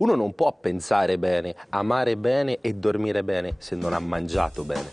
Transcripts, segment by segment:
Uno non può pensare bene, amare bene e dormire bene se non ha mangiato bene.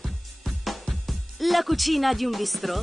La cucina di un bistrò?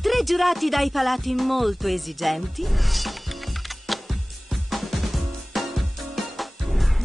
Tre giurati dai palati molto esigenti?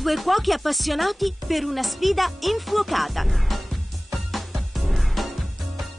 Due cuochi appassionati per una sfida infuocata.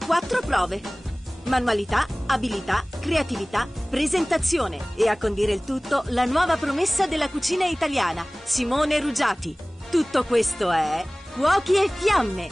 Quattro prove. Manualità, abilità, creatività, presentazione e a condire il tutto la nuova promessa della cucina italiana, Simone Ruggiati. Tutto questo è Cuochi e Fiamme.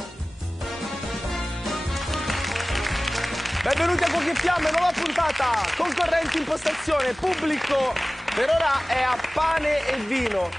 Benvenuti a Cuochi e Fiamme, nuova puntata, concorrenti in postazione, pubblico per ora è a pane e vino.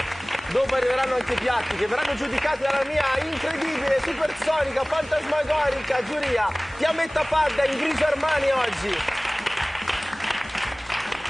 Dopo arriveranno anche i piatti che verranno giudicati dalla mia incredibile, supersonica, fantasmagorica giuria. Fiammetta Padda in grigio Armani oggi.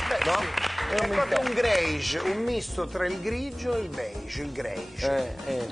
Beh, no? È proprio un greige, un misto tra il grigio e il beige, il greige. Eh, eh.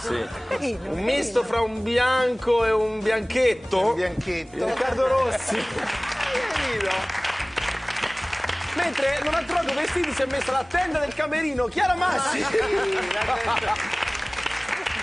Sì. Un misto fra un bianco e un bianchetto. Un bianchetto. Riccardo Rossi. Capito? Mentre non ha trovato vestiti si è messa la tenda del camerino Chiara Massi.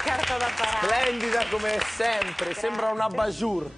Carta da parare. Splendida come sempre, sembra una bajour.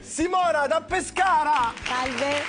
Simona da Pescara. Salve.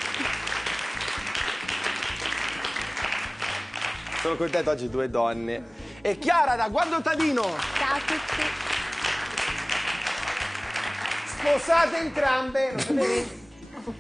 Sono contento oggi due donne. E Chiara da Guardotadino. Ciao a tutti. Sposate entrambe, sapevi?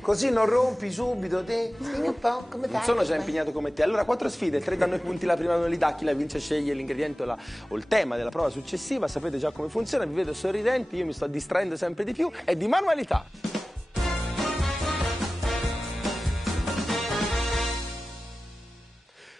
Così non rompi subito te. Dimmi un po' come Non dai. sono già impegnato come te. Allora, quattro sfide, tre danno i punti, la prima non li dà, chi la vince sceglie l'ingrediente o, il tema della prova successiva. Sapete già come funziona, vi vedo sorridenti, io mi sto distraendo sempre di più. È di manualità.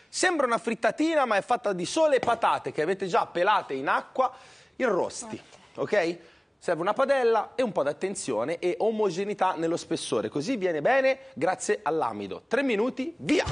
Sembra una frittatina, ma è fatta di sole patate che avete già pelate in acqua in rosti, ok? Serve una padella e un po' di attenzione e omogeneità nello spessore, così viene bene grazie all'amido. Tre minuti, via!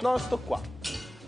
No, sto qua.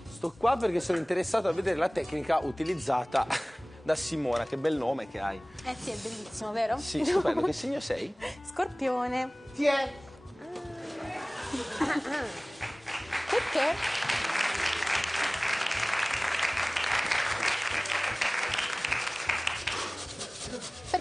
Sto qua perché sono interessato a vedere la tecnica utilizzata da Simona. Che bel nome che hai. Eh sì, è bellissimo, vero? Sì, stupendo. Che segno sei? Scorpione. Chi è? Perché?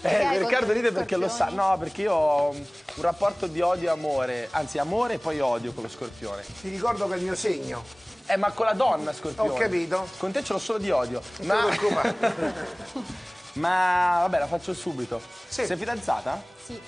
Eh, Riccardo ride perché lo sa. No, perché io ho un rapporto di odio e amore. Anzi, amore e poi odio con lo scorpione. Ti ricordo che è il mio segno. Eh, ma con la donna, scorpione. Ho capito. Con te ce l'ho solo di odio. Non Ma, ma vabbè, la faccio subito. Sì. Sei fidanzata? Sì,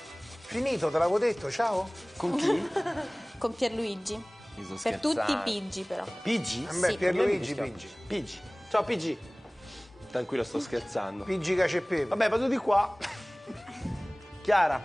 Finito, te l'avevo detto, ciao? Con chi? con Pierluigi. Mi sto Per tutti scherzando. Pigi però. Pigi? Vabbè, Sì. Pierluigi, Pigi. Pigi. Ciao Pigi. Tranquillo, sto scherzando. E pepe. Vabbè, vado di qua. Chiara,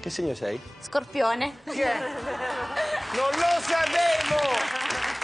che segno sei? Scorpione. Chi è? Non lo sapevo!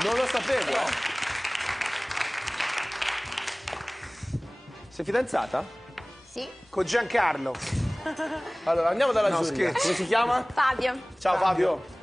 Non lo sapevo, eh. Sei fidanzata? Sì. Con Giancarlo. Allora, andiamo dalla No, scherzo. Come si chiama? Fabio. Ciao Fabio. Fabio.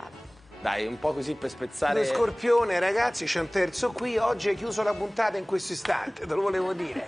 Dai, un po' così per spezzare. Lo scorpione, ragazzi, c'è un terzo qui. Oggi hai chiuso la puntata in questo istante, te lo volevo dire.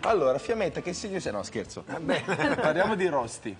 Allora, Fiammetta, che segno sei? No, scherzo. Parliamo di rosti.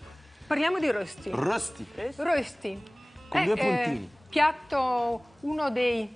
Parliamo di rosti. Rosti. Rosti. Con due puntini. piatto, uno dei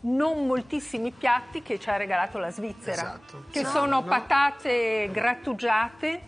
non moltissimi piatti che ci ha regalato la Svizzera. Esatto. Che sono patate grattugiate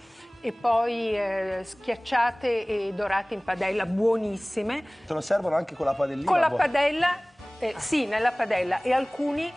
e poi eh, schiacciate e dorate in padella, buonissime. Te lo servono anche con la padellina? Con la boh. padella, eh, sì, nella padella, e alcuni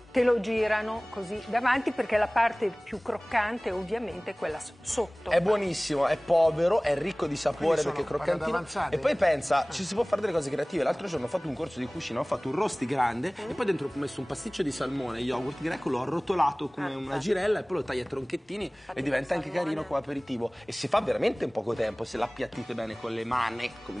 te lo girano così davanti perché la parte più croccante ovviamente è quella sotto. È buonissimo, è povero, è ricco di sapore perché è croccantino. E poi pensa, ci si può fare delle cose creative. L'altro giorno ho fatto un corso di cucina, ho fatto un rosti grande e poi dentro ho messo un pasticcio di salmone, yogurt greco, l'ho arrotolato come una girella e poi lo taglio a tronchettini e diventa anche carino come aperitivo. E si fa veramente in poco tempo se l'appiattite bene con le mani, come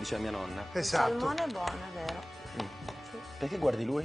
diceva mia nonna. Esatto. Salmone è buono, è vero. Perché guardi lui?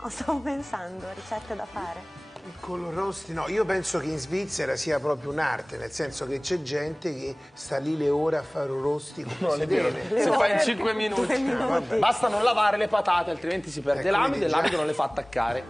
No, stavo pensando, ricette da fare. Con lo rosti, no, io penso che in Svizzera sia proprio un'arte, nel senso che c'è gente che sta lì le ore a fare un rosti come Non si deve. si fa in 5 minuti. Basta non lavare le patate, altrimenti si perde Ecco, l'amido e l'amido non le fa attaccare.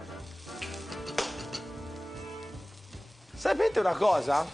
Sapete una cosa?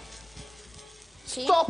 Sì. Stop!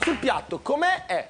Sul piatto, com'è è?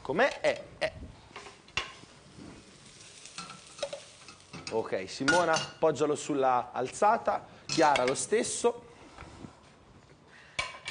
Com'è è? è. Ok, Simona appoggialo sulla alzata, Chiara lo stesso.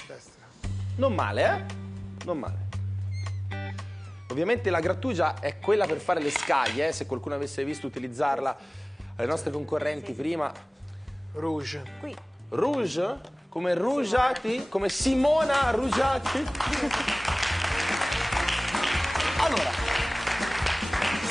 Destra. Non male, eh? Non male. Ovviamente la grattugia è quella per fare le scaglie, eh? se qualcuno avesse visto utilizzarla alle nostre concorrenti prima. Rouge. Qui. Rouge, come Rugiati, come Simona Rugiati. Allora,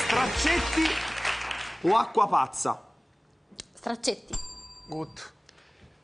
straccetti o acqua pazza? Straccetti. Good.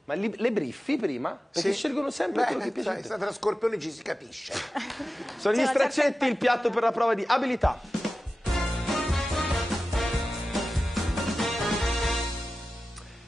Ma li- le briffi prima? Perché Sì. scelgono sempre Beh, quello che piace sai, te. sta tra scorpioni ci si capisce. Sono gli straccetti il piatto per la prova di abilità.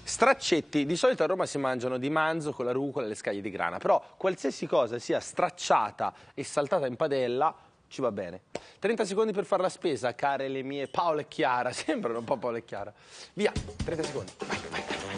Straccetti, di solito a Roma si mangiano di manzo con la rucola e le scaglie di grana, però qualsiasi cosa sia stracciata e saltata in padella ci va bene. 30 secondi per fare la spesa, care le mie Paola e Chiara, sembrano un po' Paola e Chiara. Via, 30 secondi. Vai, vai, vai.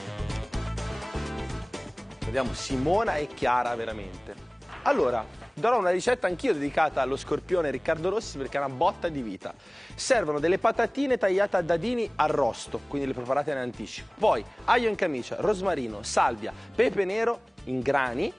Vediamo Simona e Chiara veramente. Allora, darò una ricetta anch'io dedicata allo scorpione Riccardo Rossi perché è una botta di vita. Servono delle patatine tagliate a dadini arrosto, quindi le preparate in anticipo. Poi aglio in camicia, rosmarino, salvia, pepe nero in grani.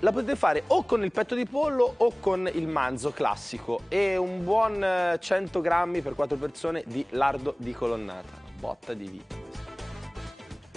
La potete fare o con il petto di pollo o con il manzo classico e un buon eh, 100 grammi per 4 persone di lardo di colonnata. Botta di vita.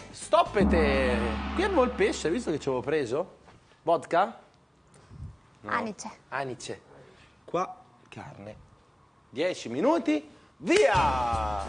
Stoppete! Qui avevo il pesce, hai visto che ci avevo preso? Vodka? No. Anice. Anice. Qua carne. 10 minuti, via!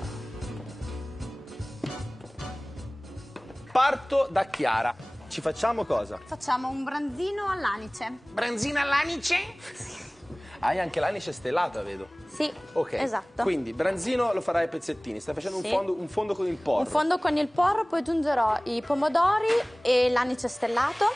Parto da Chiara. Ci facciamo cosa? Facciamo un branzino all'anice. Branzina all'anice? Hai anche l'anice stellata, vedo. Sì, Ok. esatto. Quindi branzino lo farai a pezzettini. Stai facendo Sì. un, fondo, un fondo con il porro. Un fondo con il porro, poi aggiungerò i pomodori e l'anice stellato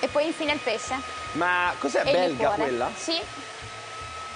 e poi infine il pesce. Ma cos'è e belga quella? Sì.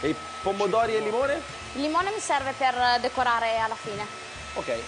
E i pomodori e il limone? Il limone mi serve per decorare alla fine. Ok.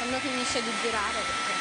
Quando finisce di girare perché...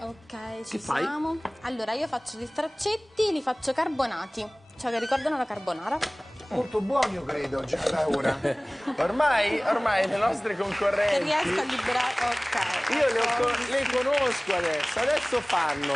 Ok, ci Che fai? siamo. Allora, io faccio gli straccetti e li faccio carbonati, cioè che ricordano la carbonara. Molto buoni, io credo, già da ora. Ormai, ormai le nostre Che concorrenti... riesco a liberare. Ok. Io le, ho co- le conosco adesso, adesso fanno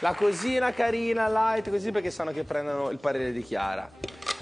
la cosina carina, light, così perché sanno che prendono il parere di Chiara.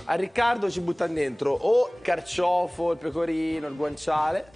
A Riccardo ci buttano dentro o il carciofo, il pecorino, il guanciale.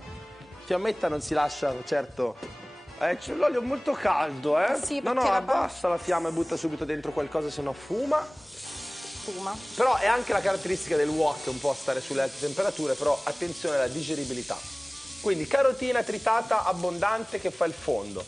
Fiammetta non si lascia, certo. Eh, c'è l'olio molto caldo, eh? Sì, no, no, la abbassa la fiamma e butta subito dentro qualcosa, se no fuma. Fuma. Però è anche la caratteristica del wok un po' stare sulle alte temperature, però attenzione alla digeribilità. Quindi carotina tritata abbondante che fa il fondo.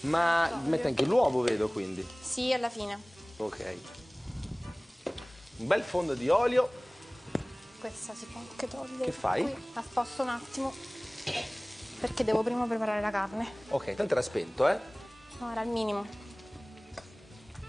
Ma mette anche l'uovo, vedo quindi. Sì, alla fine. Ok. Un bel fondo di olio. Questa si può anche togliere. Che fai? Qui, la sposto un attimo. Perché devo prima preparare la carne. Ok, tanto era spento, eh? No, era il minimo.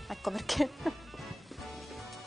Ecco perché.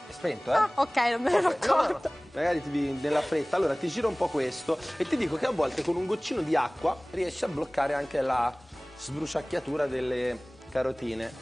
È spento, eh? Ah, ok, non me ne ero Ok, no, no. Magari ti nella fretta, allora ti giro un po' questo e ti dico che a volte con un goccino di acqua riesci a bloccare anche la sbruciacchiatura delle carotine.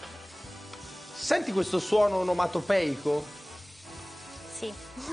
Senti questo suono onomatopeico? Sì.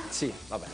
Sì, vabbè.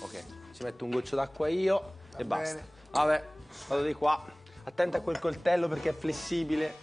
Ok, ci metto un goccio d'acqua io e basta. bene. Vabbè, vado di qua. Attenta a quel coltello perché è flessibile.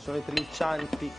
Sono i trincianti.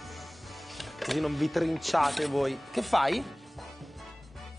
Così non vi trinciate voi. Che fai?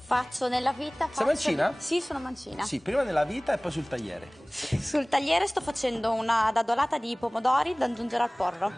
Faccio nella vita. Sei faccio- mancina? Sì, sono mancina. Sì, prima nella vita e poi sul tagliere. Sul tagliere sto facendo una dadolata di pomodori da aggiungere al porro.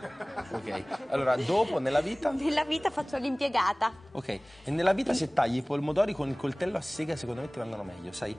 Ok. Allora, dopo nella vita. Nella vita faccio l'impiegata. Ok. E nella vita se tagli i pomodori con il coltello a sega, secondo me ti vengono meglio, sai?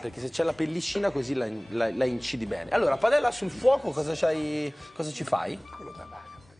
Perché se c'è la pellicina così la, la- la incidi bene. Allora, padella sul fuoco, cosa, c'hai, cosa ci fai?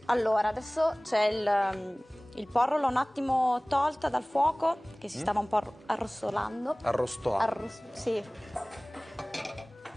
Allora, adesso c'è il, il porro, l'ho un attimo tolta dal fuoco, che Mm. si stava un po' arrossolando. Arrostolato. Arros- sì.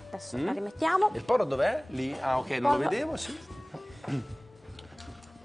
Adesso la rimettiamo. Il porro dov'è? Lì? Ah, ok, non lo vedevo, sì.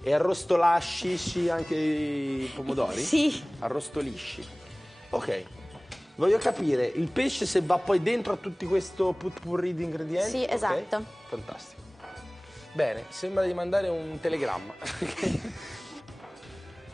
E arrostolasci anche i pomodori? Sì. Arrostolisci. Ok. Voglio capire, il pesce se va poi dentro a tutti questo putpurri di ingredienti? Sì, esatto. Fantastico. Bene, sembra di mandare un telegramma.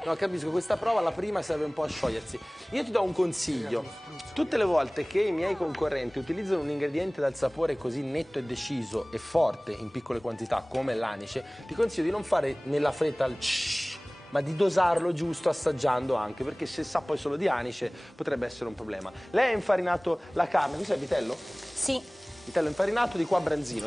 No, capisco, questa prova la prima serve un po' a sciogliersi. Io ti do un consiglio. Tutte le volte che i miei concorrenti utilizzano un ingrediente dal sapore così netto e deciso e forte in piccole quantità come l'anice, ti consiglio di non fare nella fretta il shh, ma di dosarlo giusto assaggiando anche, perché se sa poi solo di anice potrebbe essere un problema. Lei ha infarinato la carne, questo è vitello? Sì. Vitello infarinato di qua branzino,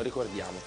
ricordiamo.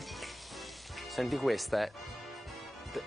Senti questa, eh.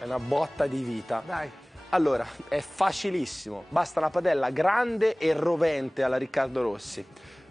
è una botta di vita. Dai. Allora, è facilissimo, basta una padella grande e rovente alla Riccardo Rossi.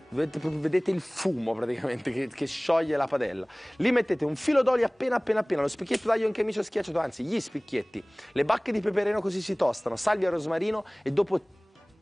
Vedete, il fumo praticamente che, che scioglie la padella. Lì mettete un filo d'olio appena appena appena, lo spicchietto d'aglio anche micio schiacciato, anzi gli spicchietti, le bacche di peperino così si tostano, salvia rosmarino e dopo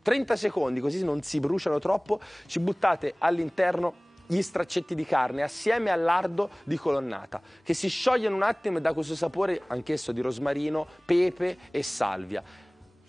30 secondi, così non si bruciano troppo, ci buttate all'interno gli straccetti di carne assieme al lardo di colonnata che si sciogliono un attimo e dà questo sapore anch'esso di rosmarino, pepe e salvia.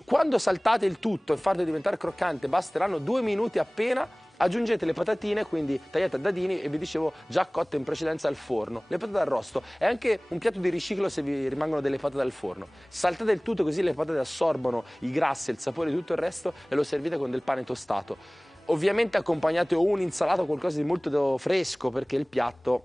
Quando saltate il tutto e fate diventare croccante basteranno due minuti appena aggiungete le patatine, quindi tagliate a dadini e vi dicevo già cotte in precedenza al forno. Le patate arrosto è anche un piatto di riciclo se vi rimangono delle patate al forno. Saltate il tutto così le patate assorbono i grassi, il sapore di tutto il resto e lo servite con del pane tostato. Ovviamente accompagnate o un'insalata o qualcosa di molto fresco perché il piatto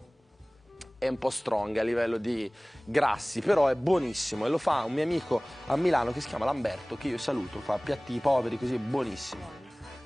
è un po' strong a livello di grassi, però è buonissimo e lo fa un mio amico a Milano che si chiama Lamberto, che io saluto, fa piatti poveri così, buonissimo.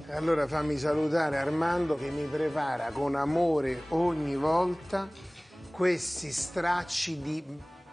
Allora fammi salutare Armando che mi prepara con amore ogni volta questi stracci di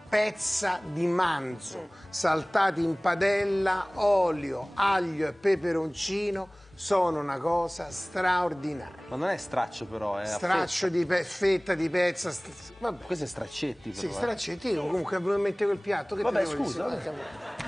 pezza di manzo saltati in padella, olio, aglio e peperoncino sono una cosa straordinaria. Ma non è straccio però, è Straccio di pe- fetta di pezza, st- vabbè. Questi è straccetti però. Sì, eh. straccetti, io comunque probabilmente quel piatto che Vabbè, scusa.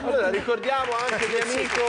Allora ricordiamo anche di amico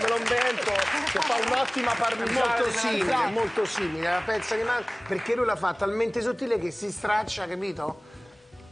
Melombento che fa un'ottima parmigiana molto simile, molto simile alla pezza di manzo, perché lui la fa talmente sottile che si straccia, capito?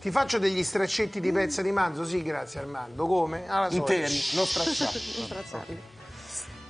Ti faccio degli straccetti di pezza di manzo? Sì, grazie Armando. Come? Alla. Interi, non stracciati. Stracciarli.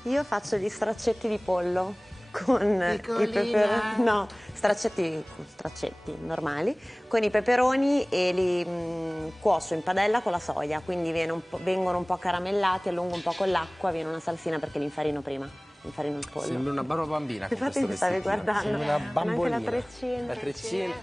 Io faccio gli straccetti di pollo con i Piccolina. peperoni. No, straccetti, straccetti normali con i peperoni e li mm, cuocio in padella con la soia, quindi viene un po'- vengono un po' caramellati, allungo un po' con l'acqua, viene una salsina perché li infarino prima. Infarino il pollo. Sembra una brava bambina Infatti mi stavi guardando. Sembra una Anche la bambolina. treccina. La treccina.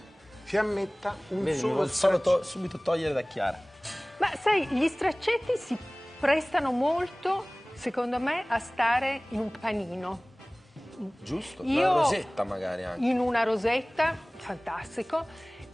Fiammetta, un Vedi, solo solo to- subito togliere da Chiara. Ma sai, gli straccetti si prestano molto, secondo me, a stare in un panino. Giusto? Io- Una rosetta magari anche. In una rosetta, fantastico.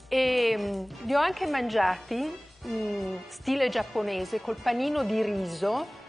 E li ho anche mangiati in stile giapponese col panino di riso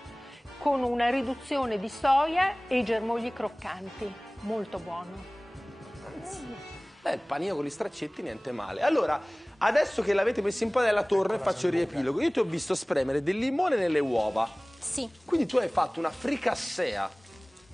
con una riduzione di soia e i germogli croccanti. Molto buono. Beh, il panino con gli straccetti niente male. Allora, adesso che l'avete messo in padella torno e faccio il riepilogo. Io ti ho visto spremere del limone nelle uova. Sì, Quindi tu hai fatto una fricassea.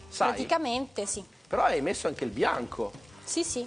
Sai? praticamente sì. Però hai messo anche il bianco. Sì, sì.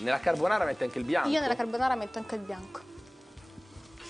Nella carbonara metti anche il bianco. Io nella carbonara metto anche il bianco.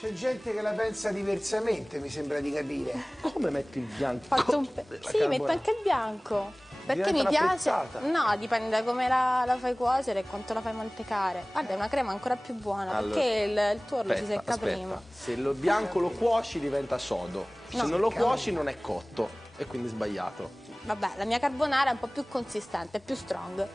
C'è gente che la pensa diversamente, mi sembra di capire. Come metti il bianco? Fatto un pe- Sì, carbonara. metto anche il bianco. Perché Diventa mi piace. frittata. No, dipende da come la, la fai cuocere e quanto la fai mantecare. Guarda, è una crema ancora più buona Allora, perché il, il tuorlo si Aspetta, secca aspetta. prima. Se lo bianco lo cuoci diventa sodo. Se No. non lo cuoci non è cotto. E quindi sbagliato. Vabbè, la mia carbonara è un po' più consistente, è più strong.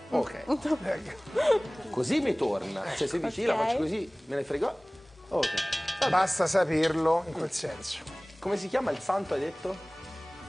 Ok. Così mi torna. Cioè se dici io la faccio così, me ne frego. Ok. Basta saperlo in quel senso. Come si chiama il santo, hai detto? Il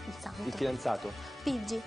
Il santo. fidanzato? Pigi.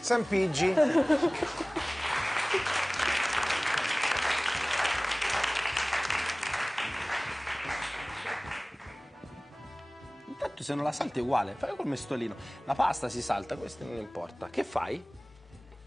San Pigi. Intanto se non la salti è uguale, fai col mestolino. La pasta si salta, questo non importa. Che fai?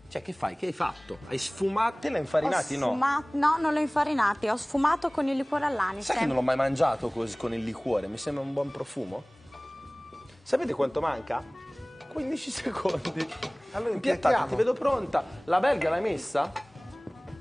Cioè, che fai? Che hai fatto? Hai sfumato? Te l'hai infarinati? Ho No. sfuma- no, non l'ho infarinati, ho sfumato con il liquore all'anice. Sai che non l'ho mai mangiato così con il liquore? Mi sembra un buon profumo. Sapete quanto manca? 15 secondi. Allora Impiattate, impiattiamo. ti vedo pronta. La belga l'hai messa?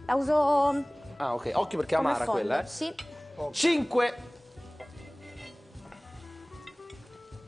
La uso Ah, ok. Occhio perché è amara fondo. quella, eh. Sì. 5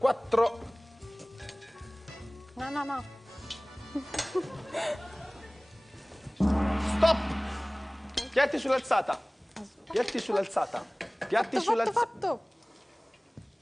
4 No, no, no. Stop! Piatti sull'alzata. Piatti sull'alzata. Piatti Fatto, fatto, sull'alzata. fatto.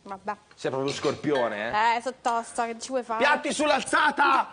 vabbè. Sei proprio lo scorpione, eh? Eh, sono tosta, che ci vuoi fare? Piatti sull'alzata!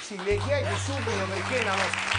Sì, le chiedi subito perché non ho...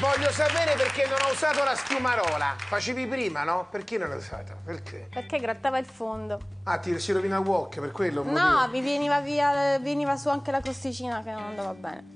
Voglio sapere perché non ho usato la schiumarola. Facevi prima, no? Perché non l'hai usata? Perché? Perché grattava il fondo. Ah, ti si rovina il wok, per quello? No, mi veniva via, veniva su anche la crosticina che non andava bene.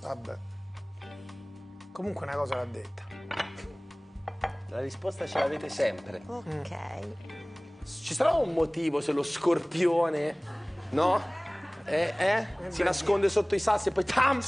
Vabbè. Comunque una cosa l'ha detta. La risposta ce l'avete sempre. Ok. Ci sarà un motivo se lo scorpione, no? Eh, eh? Si nasconde sotto i sassi e poi tam!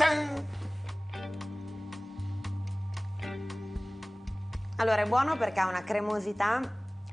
Allora, è buono perché ha una cremosità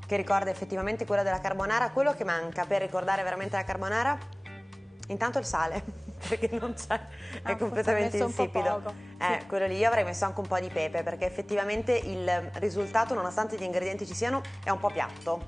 che ricorda effettivamente quella della carbonara. Quello che manca per ricordare veramente la carbonara, intanto il sale, perché non c'è, Ah, è completamente insipido. Eh, quello lì io avrei messo anche un po' di pepe, perché effettivamente il risultato, nonostante gli ingredienti ci siano, è un po' piatto.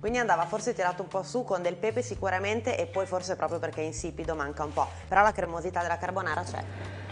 Quindi andava forse tirato un po' su con del pepe sicuramente e poi forse proprio perché è insipido manca un po'. Però la cremosità della carbonara c'è.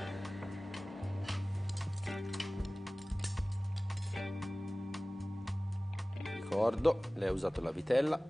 Ricordo, lei ha usato la vitella.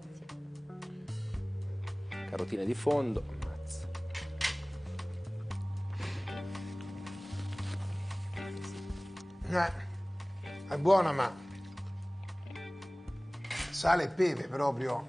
Carotine di fondo. Ammazza. Eh, è buona ma... Sale e pepe proprio.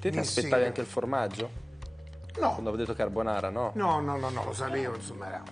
Te ti aspettavi sì. anche il formaggio? No, Quando avevo detto carbonara, no? no, no, no, no, lo sapevo, insomma, era...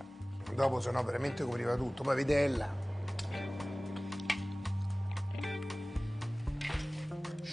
Dopo se no veramente copriva tutto. Poi vitella.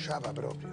Sciapa proprio.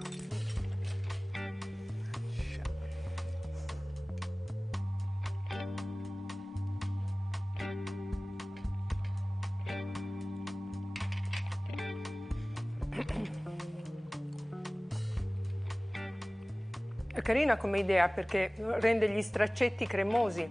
È carina come idea perché rende gli straccetti cremosi,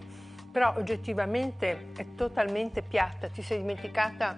però oggettivamente è totalmente piatta. Ti sei dimenticata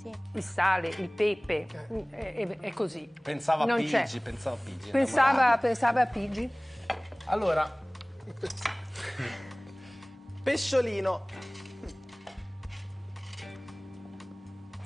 Sì. il sale, il pepe, è, è- è così. Pensava a Pigi, c'è. pensava a Pigi. Pensava, pensava a Pigi. Allora, pesciolino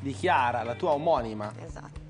di Chiara, la tua omonima. Esatto.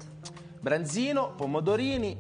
Branzino, pomodorini,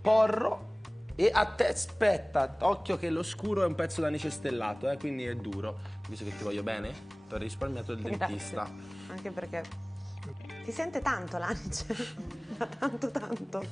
porro e a te aspetta, occhio che lo scuro è un pezzo d'anice stellato, eh, quindi è duro. Visto che ti voglio bene, ti ho risparmiato il dentista. Anche perché si sente tanto l'anice, ma tanto tanto.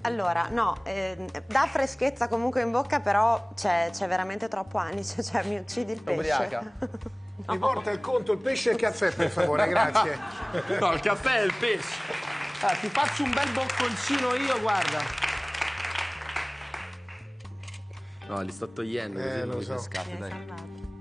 Allora, no, ehm, dà freschezza comunque in bocca, però c'è, c'è veramente troppo anice, cioè mi uccidi il pesce. Ubriaca. Mi porta il conto, il pesce e il caffè, per favore, grazie. No, il caffè è il pesce. Ah, ti faccio un bel bocconcino io, guarda. No, li sto togliendo così Eh, non li so. hai dai. salvato.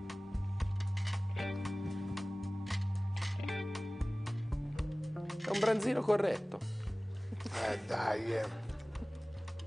È un branzino corretto. Eh, dai, eh.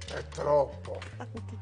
È troppo.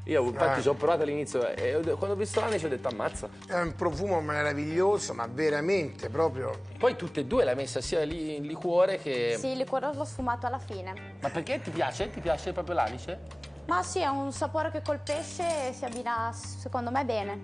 Io infatti Eh. ci ho provato all'inizio e quando ho visto l'anice ho detto ammazza. È un profumo meraviglioso, ma veramente proprio... Poi tutte e due l'hai messa sia lì in liquore che... Sì, il liquore l'ho sfumato alla fine. Ma perché ti piace? Ti piace proprio l'anice? Ma sì, è un sapore che col pesce si abbina, secondo me, bene.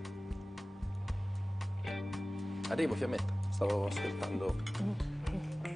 Arrivo, Fiammetta. Stavo ascoltando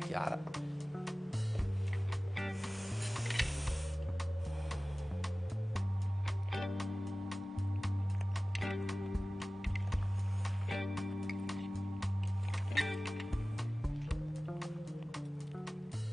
Chiara.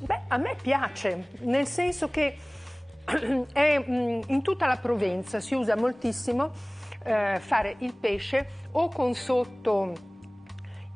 Beh, a me piace, nel senso che è, mm, in tutta la Provenza si usa moltissimo eh, fare il pesce o con sotto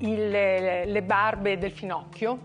il- le barbe del finocchio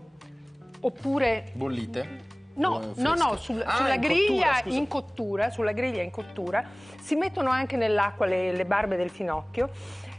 oppure Bollite? No, O no, no, sul- Ah, sulla in griglia cottura, in cottura, sulla griglia in cottura, si mettono anche nell'acqua le, le barbe del finocchio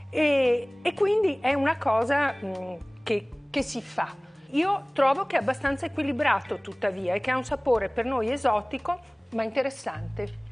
e, e quindi è una cosa mh, che, che si fa. Io trovo che è abbastanza equilibrato tuttavia e che ha un sapore per noi esotico ma interessante.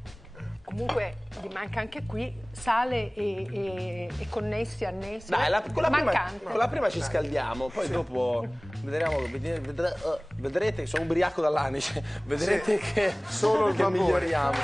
Comunque gli manca anche qui sale e, e- e connessi, annessi. Dai, la- con, la prima, con la prima ci scaldiamo, poi dopo vedremo, vedre- eh, vedrete che sono ubriaco dall'anice, vedrete che, Solo il che miglioriamo.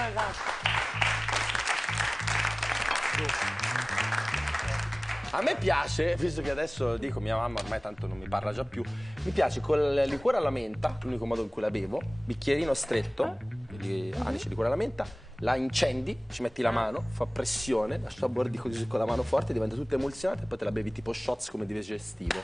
A me piace, visto che adesso dico mia mamma ormai tanto non mi parla già più, Mi piace col liquore alla menta, l'unico modo in cui la bevo, bicchierino stretto, di anice liquore alla menta, la incendi, ci metti la mano, fa pressione, la sabbordi così con la mano forte, diventa tutta emulsionata e poi te la bevi tipo shots come digestivo.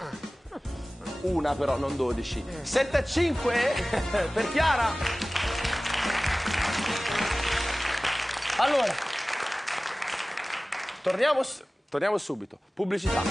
Una però, non 12. 7 a 5 per Chiara. Allora, torniamo, s- torniamo subito. Pubblicità.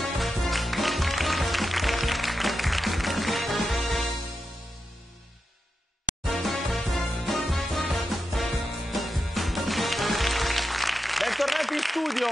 Bentornati in studio.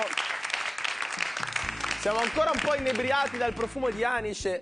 Siamo ancora un po' inebriati dal profumo di anice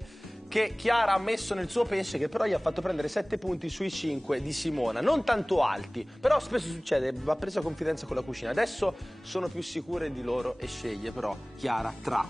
che Chiara ha messo nel suo pesce, che però gli ha fatto prendere 7 punti sui 5 di Simona. Non tanto alti, però spesso succede, va presa confidenza con la cucina. Adesso sono più sicure di loro e sceglie però Chiara tra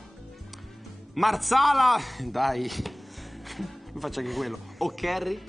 Marzala, dai, mi faccio anche quello, o Kerry.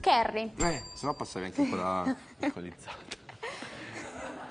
Kerry. Eh, se no passavi anche quella alcolizzata.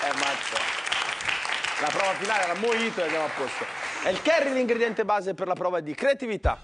eh, mazza. La prova finale era mojito e andiamo a posto. È il curry l'ingrediente base per la prova di creatività.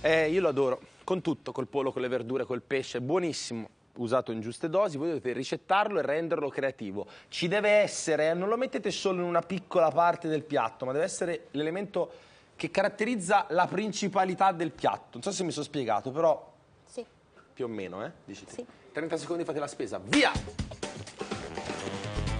Eh, io lo adoro, con tutto, col pollo, con le verdure, col pesce, buonissimo, usato in giuste dosi, voi dovete ricettarlo e renderlo creativo. Ci deve essere, eh, non lo mettete solo in una piccola parte del piatto, ma deve essere l'elemento che caratterizza la principalità del piatto. Non so se mi sono spiegato, però Sì. più o meno, eh? Dici te. Sì. 30 secondi fate la spesa, via!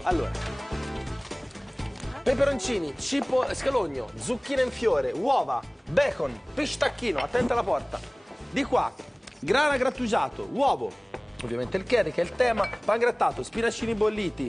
Allora, peperoncini, cipo, scalogno, zucchine in fiore, uova, bacon, pistacchino, attenta alla porta. Di qua, grana grattugiato, uovo, ovviamente il curry che è il tema, pan grattato, spinacini bolliti,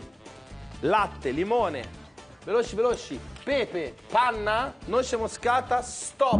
latte, limone, veloci veloci, pepe, panna, noce moscata, stop.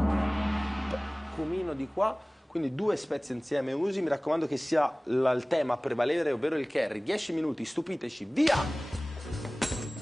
Cumino di qua, quindi due spezie insieme usi, mi raccomando che sia la- il tema a prevalere, ovvero il curry. 10 minuti, stupiteci, via!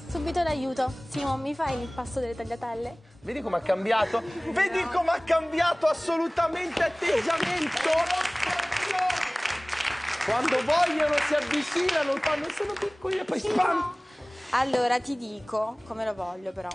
Subito d'aiuto. Simo, mi fai l'impasto delle tagliatelle? Vedi come ha cambiato? Vedi come ha cambiato assolutamente atteggiamento? Quando vogliono si avvicinano, fanno sono piccoli e poi spam! Allora ti dico come lo voglio però.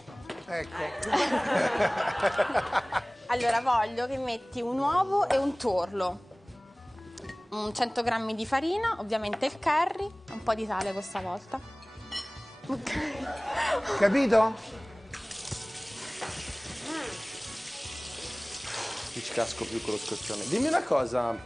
Ecco. Allora voglio che metti un uovo e un torlo. Un 100 grammi di farina, ovviamente il curry, un po' di sale questa volta. Ok. Capito? Non ci casco più con lo scorpione. Dimmi una cosa,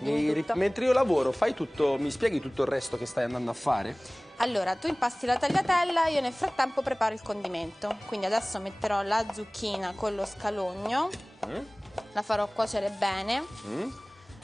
mi- mentre io lavoro, fai tutto, mi spieghi tutto il resto che stai andando a fare? Allora, tu impasti la tagliatella, io nel frattempo preparo il condimento. Quindi adesso metterò la zucchina con lo scalogno, la farò cuocere bene.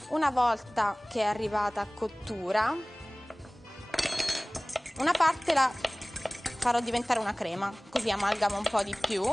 Una volta che è arrivata a cottura, una parte la farò diventare una crema, così amalgama un po' di più.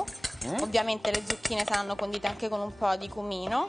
Ovviamente le zucchine saranno condite anche con un po' di cumino.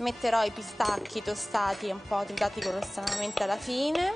Metterò i pistacchi tostati e un po' tritati grossolanamente alla fine.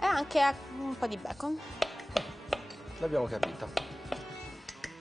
E anche un po' di bacon. L'abbiamo capita.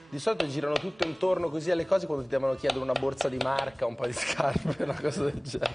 Di solito girano tutto intorno così alle cose quando ti devono chiedere una borsa di marca, un po' di scarpe, una cosa del genere.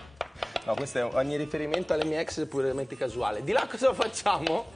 No, questo è ogni riferimento alle mie ex è puramente casuale. Di là cosa facciamo?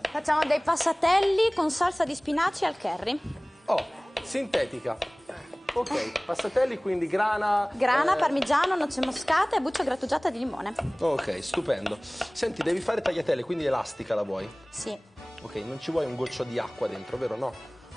Facciamo dei passatelli con salsa di spinaci al curry. Oh, sintetica. Ok, passatelli, quindi grana. Grana, eh, parmigiano, noce moscata e buccia grattugiata di limone. Ok, stupendo. Senti, devi fare tagliatelle, quindi elastica la vuoi? Sì. Ok, non ci vuoi un goccio di acqua dentro, vero? No.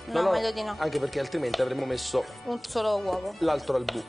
No, meglio di no. Anche perché altrimenti avremmo messo Un solo uovo. l'altro albù.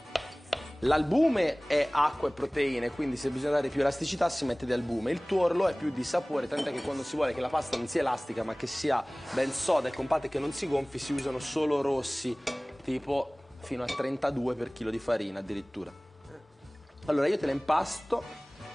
L'albume è acqua e proteine, quindi se bisogna dare più elasticità si mette di albume. Il tuorlo è più di sapore, tant'è che quando si vuole che la pasta non sia elastica ma che sia ben soda e compatta e che non si gonfi, si usano solo rossi, tipo fino a 32 per chilo di farina addirittura. Allora io te la impasto,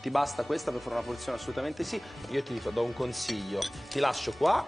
ti basta questa per fare una porzione? Assolutamente sì. Io ti dico, do un consiglio, ti lascio qua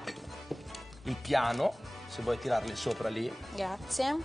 il piano, se vuoi tirarli sopra lì, Grazie.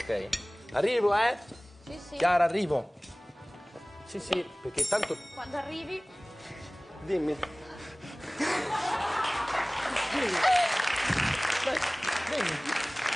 ok? Arrivo, eh? Sì, sì. Chiara, arrivo. Sì, sì, perché tanto... Quando arrivi... Dimmi.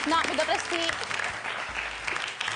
No, mi dovresti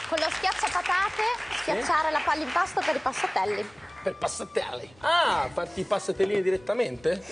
con lo schiacciapatate schiacciare la palla in pasto per i passatelli. Per passatelli. Ah, farti i passatellini direttamente?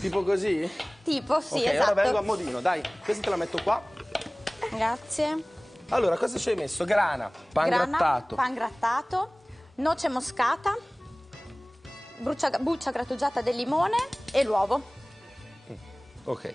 tipo così? Tipo, sì, ok, esatto. ora vengo a modino, dai. Questa te la metto qua. Grazie. Allora, cosa ci hai messo? Grana, pan Grana, grattato. pan grattato, noce moscata, brucia- buccia grattugiata del limone e l'uovo. Ok.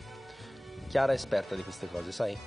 Chiara è esperta di queste cose, sai?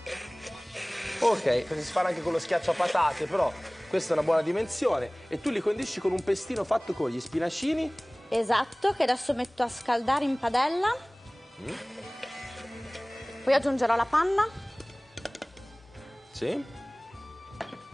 Ok, si spara anche con lo schiaccio a patate, però questa è una buona dimensione. E tu li condisci con un pestino fatto con gli spinacini. Esatto, che adesso metto a scaldare in padella. Mm. Poi aggiungerò la panna. Sì.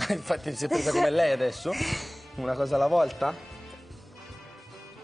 Infatti ti sei presa come lei adesso? Una cosa alla volta?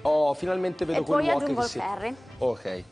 Oh, finalmente vedo E quel poi wok aggiungo che il si... curry. Ok.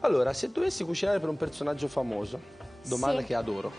Allora, se dovessi cucinare per un personaggio famoso, domanda Sì. che adoro,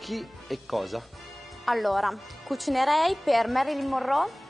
chi e cosa? Allora, cucinerei per Marilyn Monroe.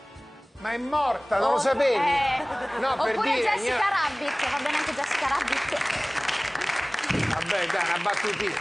Ma è morta, non lo sapevi? eh, No, per oppure dire, Jessica gna- Rabbit, va bene anche Jessica Rabbit. Vabbè, dai, una battutina.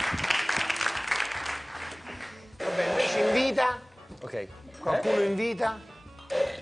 Vabbè, invece in vita, Ok. qualcuno in vita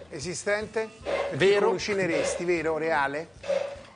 esistente? Per chi Vero. cucineresti, vero, reale?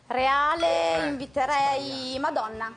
Reale, inviterei Madonna.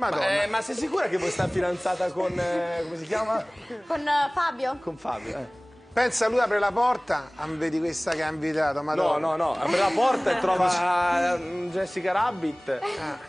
Madonna. Eh, ma sei sicura che vuoi stare fidanzata con... eh, come si chiama? Con eh, Fabio. Con Fabio, eh. Pensa lui apre la porta, ah, vedi questa che ha invitato, No, Madonna. no, no, apre la porta e trova eh, Jessica Rabbit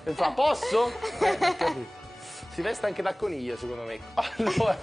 e fa posso? Eh, capito. si veste anche da coniglio secondo me. Allora,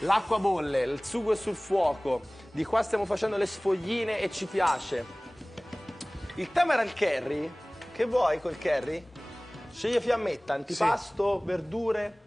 l'acqua bolle, il sugo è sul fuoco, di qua stiamo facendo le sfogline e ci piace. Il tema era il curry, che vuoi col curry? Scegli fiammetta, antipasto, verdure,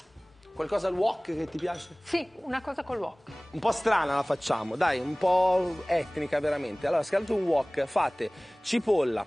qualcosa al wok che ti piace? Sì, una cosa col wok. un po' strana la facciamo, dai, un po' etnica veramente. Allora, scaldate un wok, fate cipolla,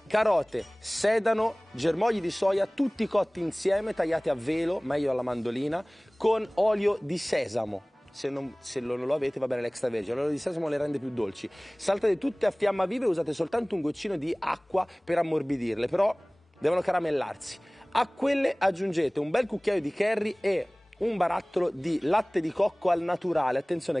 carote, sedano, germogli di soia, tutti cotti insieme, tagliati a velo, meglio alla mandolina, con olio di sesamo. Se non, se non lo avete va bene l'extravergine, l'olio di sesamo le rende più dolci. Saltate tutte a fiamma viva e usate soltanto un goccino di acqua per ammorbidirle, però devono caramellarsi. A quelle aggiungete un bel cucchiaio di curry e un barattolo di latte di cocco al naturale. Attenzione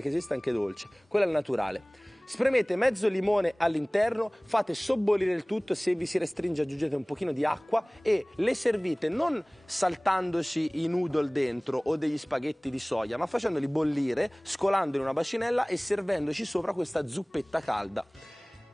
che esiste anche dolce, quello al naturale. Spremete mezzo limone all'interno, fate sobbolire il tutto, se vi si restringe aggiungete un pochino di acqua e le servite non saltandoci i noodle dentro o degli spaghetti di soia, ma facendoli bollire, scolandoli in una bacinella e servendoci sopra questa zuppetta calda.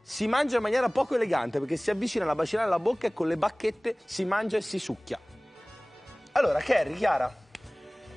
Si mangia in maniera poco elegante perché si avvicina la bacinella alla bocca e con le bacchette si mangia e si succhia. Allora, Kerry, Chiara,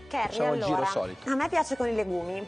Curry, Facciamo il allora, giro solito. A me piace con i legumi.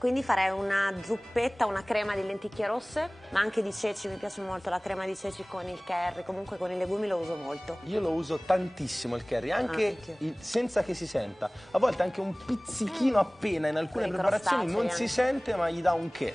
Quindi farei una zuppetta, una crema di lenticchie rosse, ma anche di ceci, mi piace molto la crema di ceci con il curry, comunque con i legumi lo uso molto. io lo uso tantissimo il curry, anche Ah, il- senza che si senta. A volte anche un pizzichino appena in alcune Con i preparazioni non si sente, ma gli dà un che.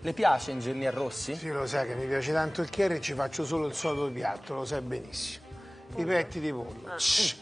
Le piace Ingegner Rossi? Sì, lo sai che mi piace tanto il curry e ci faccio solo il sodo di piatto, lo sai benissimo. I petti di pollo. Ah. Shh,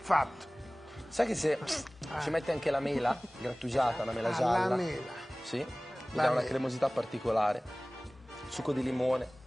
Fatto. Sai che se ci metti anche la mela grattugiata, una mela Ah, gialla? la mela. Sì, gli La dà una cremosità particolare. Succo di limone.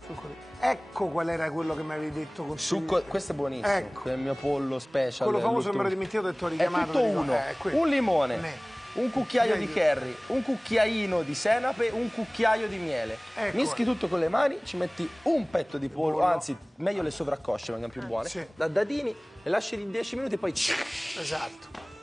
Ecco qual era quello che mi avevi detto con Succo, questo è buonissimo. Ecco. Quel mio pollo special. Quello famoso che mi ero dimenticato e ti ho È richiamato. tutto mi ricordo. uno. Eh, è un limone, Ne. un cucchiaio di curry, un cucchiaino di senape, un cucchiaio di miele. Ecco. Mischi tutto con le mani, ci metti un petto di pollo, anzi, meglio le sovraccosce, vengono più buone. Eh, sì. Da dadini e lasci lì 10 minuti e poi Esatto.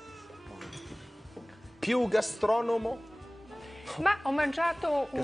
Più gastronomo Ma ho mangiato un,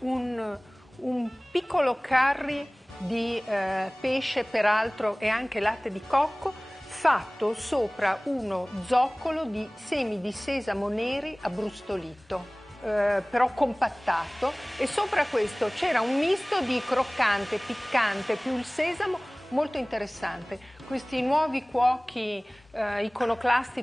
un, un piccolo curry di eh, pesce, peraltro, e anche latte di cocco, fatto sopra uno zoccolo di semi di sesamo neri abbrustolito. eh, però compattato e sopra questo c'era un misto di croccante, piccante più il sesamo molto interessante. Questi nuovi cuochi eh, iconoclasti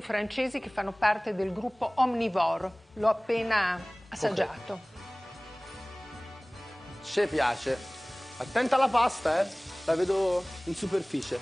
francesi che fanno parte del gruppo Omnivore, l'ho appena assaggiato. Ci piace. Attenta alla pasta, eh. La vedo in superficie.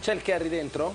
C'è il curry dentro?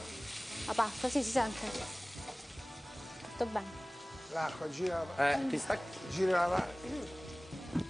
La pasta, sì, si sente. Tutto bene. L'acqua, gira la, Eh, ti sta... gira la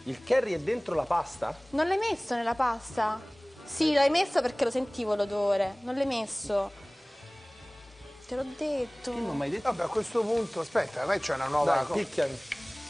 Il curry è dentro la pasta? Non l'hai messo nella pasta? Sì, l'hai messo perché lo sentivo l'odore. Non l'hai messo. Te l'ho detto. Non mi hai detto? Vabbè, a questo punto, aspetta, vai c'è una nuova Dai, cosa. picchiami.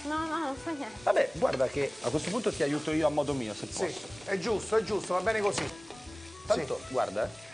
No, no, non fa niente. Vabbè, guarda che a questo punto ti aiuto io a modo mio, se posso. Sì, è giusto, è giusto, va bene così. Tanto, guarda, eh.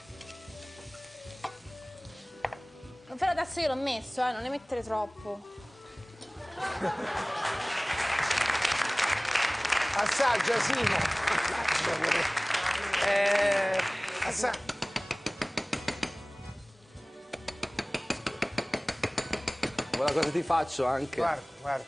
Però adesso io l'ho messo, eh, non ne mettere troppo. Assaggia, Simo. Eh, Assa- guarda cosa ti faccio anche. Guarda, guarda.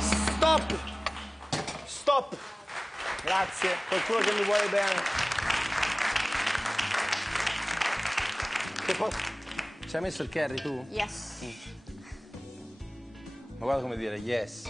Stop! Stop! Grazie, qualcuno che mi vuole bene. Che po- Ci hai messo il curry tu? Yes. Ma guarda come dire, yes.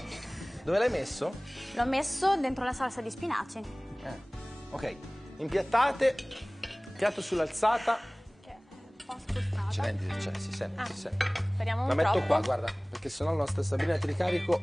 Dove l'hai messo? L'ho messo dentro la salsa di spinaci. Eh, Ok, impiattate, piatto sull'alzata. Che è un po' rendi, cioè, si sente, si sente. Speriamo un La metto troppo. qua, guarda, perché sennò la nostra Sabrina ti ricarico.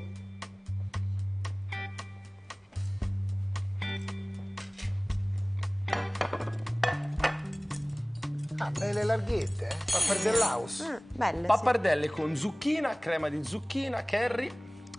Ah, belle larghette, eh? L'house. Mm, belle, sì. Pappardelle con zucchina, crema di zucchina, curry,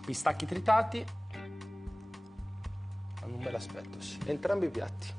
pistacchi tritati. Hanno un bel aspetto, sì. Entrambi i piatti.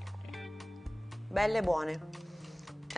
Belle e buone.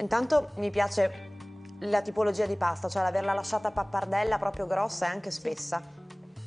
Intanto mi piace la tipologia di pasta, cioè l'averla lasciata pappardella proprio grossa e anche spessa.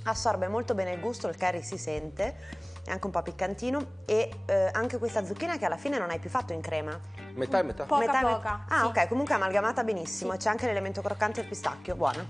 Assorbe molto bene il gusto, il curry si sente, è anche un po' piccantino e eh, anche questa zucchina che alla fine non hai più fatto in crema. Metà e metà. Poca, Metà e met- poca, Ah, sì. ok, comunque è amalgamata benissimo e c'è anche l'elemento croccante del pistacchio, buona.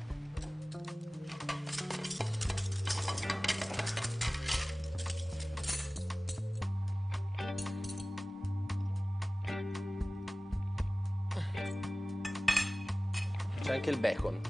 Anche il bacon.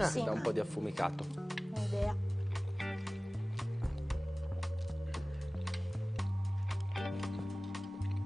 Sì. Da un po' di affumicato. Un'idea.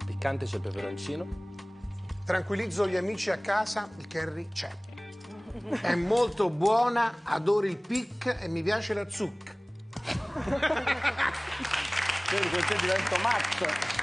Piccante c'è il peperoncino. Tranquillizzo gli amici a casa, il curry c'è. È molto buona, adoro il pic e mi piace la zucca. Quindi con te divento matto.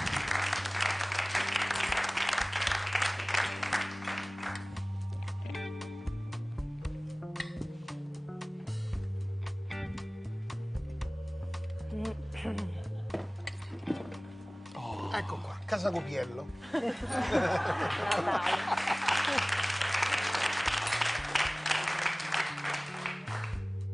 C'è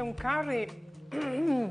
un curry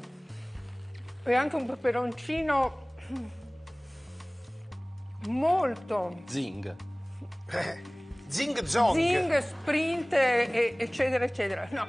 e anche un peperoncino molto Zing. Zing zong. zing, sprint, e- eccetera, eccetera. No,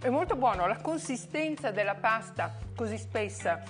è molto buono. La consistenza della pasta così spessa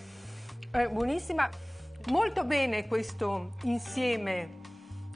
è buonissima. Molto bene questo insieme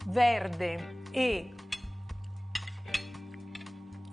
verde e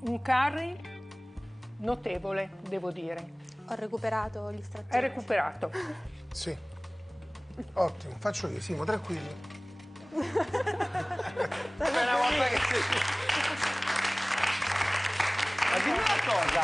un curry notevole, devo dire. Ho recuperato gli È stracciati. recuperato. Sì. Ottimo, faccio io, Simo, tranquillo. È una volta che sì. Ma dimmi una cosa.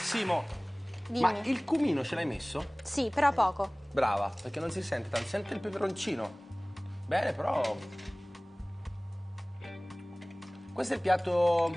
Simo, Dimmi. ma il cumino ce l'hai messo? Sì, però poco. Brava, perché non si sente tanto, si sente il peperoncino. Bene, però. Questo è il piatto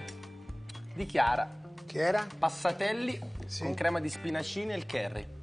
di Chiara. Che era? Passatelli Sì. con crema di spinacini e il curry.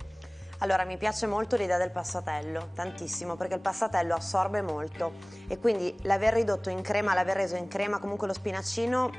Allora, mi piace molto l'idea del passatello, tantissimo, perché il passatello assorbe molto e quindi l'aver ridotto in crema, l'aver reso in crema, comunque lo spinacino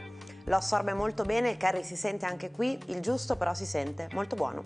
lo assorbe molto bene, il curry si sente anche qui, il giusto però si sente, molto buono.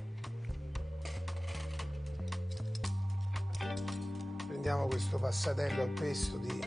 Prendiamo questo passatello al pesto di...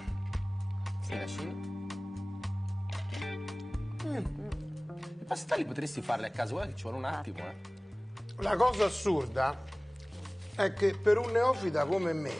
Spinacini. Mm. I passatelli potresti farli a casa, guarda che ci vuole un attimo. Eh. La cosa assurda è che per un neofita come me,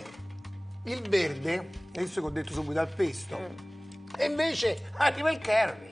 il verde, adesso che ho detto subito al pesto, e invece arriva il curry.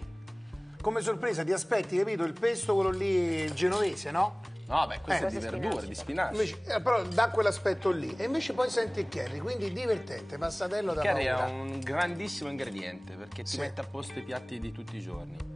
Come sorpresa ti aspetti, capito? Il pesto, quello lì genovese, no? No, beh, questo Eh, è di verdure, di spinaci. Invece, eh, però dà quell'aspetto lì. E invece poi senti il curry, quindi divertente, passatello da Il curry è paura. un grandissimo ingrediente perché ti Sì. mette a posto i piatti di tutti i giorni.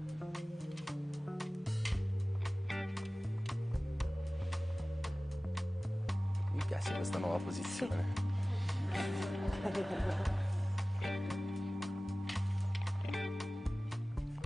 Nuova posizione.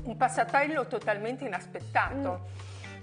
Un passatello totalmente inaspettato,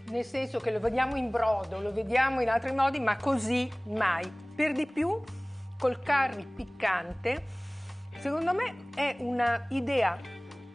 nel senso che lo vediamo in brodo, lo vediamo in altri modi, ma così mai. Per di più, col curry piccante, secondo me è una idea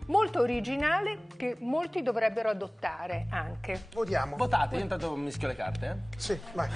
molto originale che molti dovrebbero adottare anche. Votiamo. Votate, io intanto mischio le carte. Eh? Sì, vai.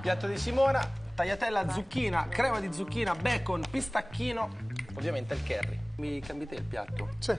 Piatto di Simona, tagliatella, zucchina, crema di zucchina, bacon, pistacchino, ovviamente il curry. Mi cambite il piatto? Sì.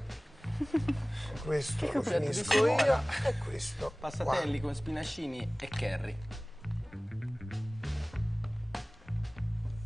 Questo lo Piatto di finisco io e questo Passatelli con spinacini e curry.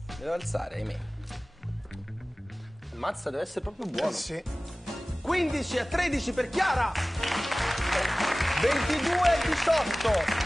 Mi devo alzare, ahimè. Mazza, deve essere proprio qua. buono. Eh sì. 15 a 13 per Chiara. 22 a 18.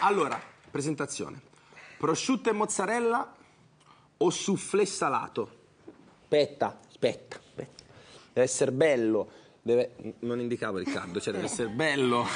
Allora, presentazione. Prosciutto e mozzarella o soufflé salato? Aspetta, aspetta, aspetta. Deve essere bello. Deve... Non indicavo Riccardo, cioè deve essere bello.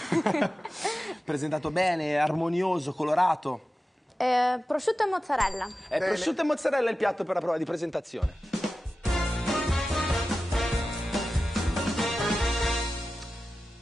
Presentato bene, armonioso, colorato. Eh, prosciutto e mozzarella. È prosciutto e mozzarella il piatto per la prova di presentazione.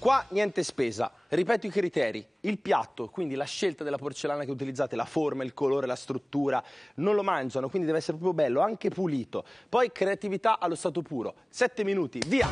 Qua niente spesa, ripeto i criteri, il piatto, quindi la scelta della porcellana che utilizzate, la forma, il colore, la struttura, non lo mangiano, quindi deve essere proprio bello, anche pulito. Poi creatività allo stato puro, sette minuti, via!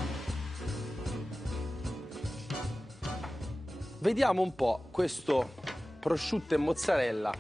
Vediamo un po' questo prosciutto e mozzarella,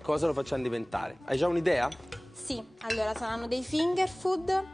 cosa lo facciamo diventare. Hai già un'idea? Sì, allora saranno dei finger food.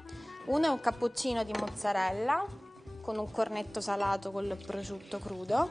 Uno è un cappuccino di mozzarella con un cornetto salato con il prosciutto crudo.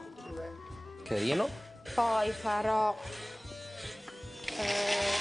Carino. Poi farò eh,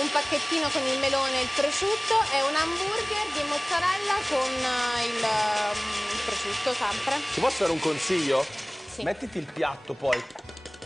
un pacchettino con il melone e il prosciutto e un hamburger di mozzarella con eh, il, il prosciutto sempre. Ti posso dare un consiglio? Sì. Mettiti il piatto poi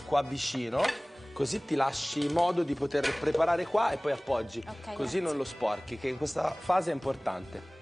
qua vicino, così ti lasci modo di poter preparare qua e poi appoggi. Ok, così grazie. non lo sporchi, che in questa fase è importante.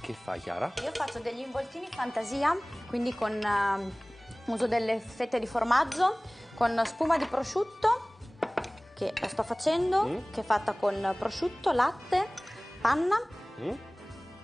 Che fai Chiara? Io faccio degli involtini fantasia, quindi con ehm, uso delle fette di formaggio, con spuma di prosciutto, che la sto facendo, Mm. che è fatta con prosciutto, latte, panna, Mm?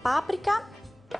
paprika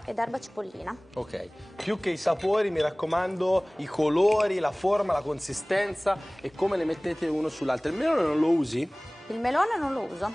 ed erba cipollina. Ok, più che i sapori mi raccomando i colori, la forma, la consistenza e come le mettete uno sull'altro. Il melone non lo usi? Il melone non lo uso.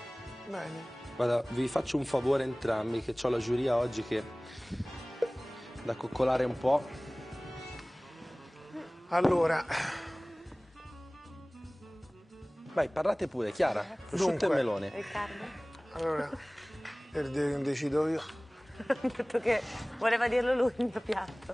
Bene. Guarda, vi faccio un favore entrambi, che ho la giuria oggi che da coccolare un po'. Allora, Vai, parlate pure, Chiara. Prosciutto Dunque. e melone. Riccardo allora, per dire che decido io. ha detto che voleva dirlo lui il mio piatto.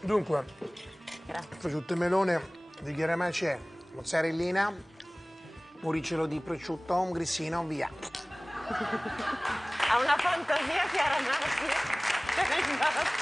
Dunque, Grazie. prosciutto e melone di Chiara c'è mozzarellina, muricelo di prosciutto, un grissino, via. Ha una fantasia Chiara Narsi.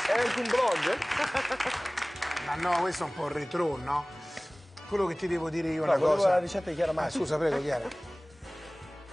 È anche un blog? Ma no, questo è un po' retro, no? Quello che ti devo dire io è No, una cosa. la ricetta di Chiara Ah, Massi. scusa, prego, Chiara.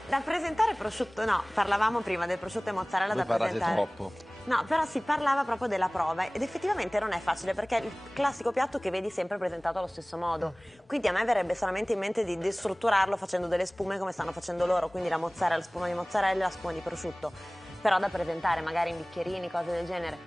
Da presentare prosciutto, no, parlavamo prima del prosciutto e mozzarella Voi da presentare. troppo. No, però si parlava proprio della prova ed effettivamente non è facile perché è il classico piatto che vedi sempre presentato allo stesso modo. Quindi a me verrebbe solamente in mente di destrutturarlo facendo delle spume come stanno facendo loro, quindi la mozzarella, la spuma di mozzarella e la spuma di prosciutto. Però da presentare magari in bicchierini, cose del genere.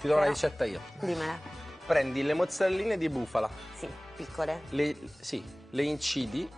Ti do una Però- ricetta io. Dimmela. Prendi le mozzarelline di bufala, Sì, piccole. le, sì, le incidi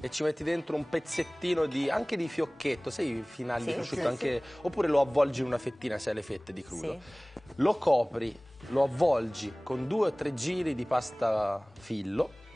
e ci metti dentro un pezzettino di, anche di fiocchetto, sai i finali di Sì, prosciutto, sì, anche, oppure lo avvolgi in una fettina se hai le fette di crudo. Sì. Lo copri, lo avvolgi con due o tre giri di pasta fillo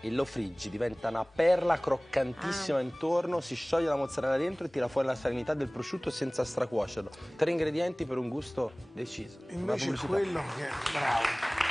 e lo friggi, diventa una perla croccantissima Ah. intorno, si scioglie la mozzarella dentro e tira fuori la salinità del prosciutto senza stracuocerlo. Tre ingredienti per un gusto deciso. Invece quello che... Bravo.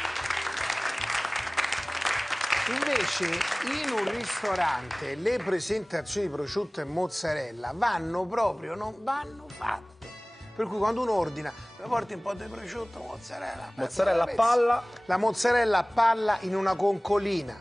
Invece in un ristorante le presentazioni di prosciutto e mozzarella vanno proprio, non vanno fatte. Per cui quando uno ordina, mi porti un po' di prosciutto, mozzarella. Mozzarella a palla. La mozzarella a palla in una concolina.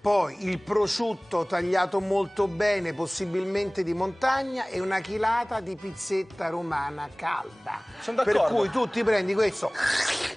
Poi il prosciutto tagliato molto bene, possibilmente di montagna, e una chilata di pizzetta romana calda. Sono per d'accordo. cui tu ti prendi questo,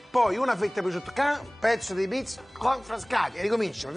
poi una fetta di prosciutto, ca- pezzo di pizza, con frascati, e ricominci.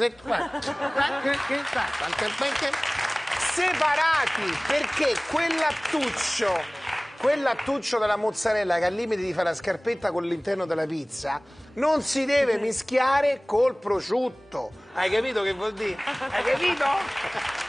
Separati, perché quell'attuccio quell'attuccio della mozzarella che al limite di fare la scarpetta con l'interno della pizza non si deve mischiare col prosciutto. Hai capito che vuol dire? Hai capito?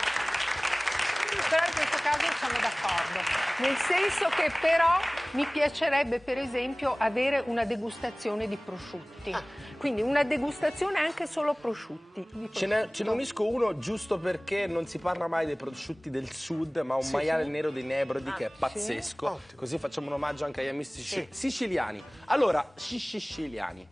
Però in questo caso sono d'accordo, nel senso che però mi piacerebbe per esempio avere una degustazione di prosciutti. Quindi una degustazione anche solo prosciutti. di Ce ne, ce ne prosciutto. unisco uno giusto perché non si parla mai dei prosciutti del sud, ma un maiale nero dei Nebrodi che è pazzesco. Ottimo. Così facciamo un omaggio anche agli amici siciliani. Allora, siciliani.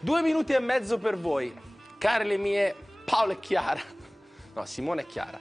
Due minuti e mezzo per voi, care le mie Paola e Chiara. No, Simone e Chiara.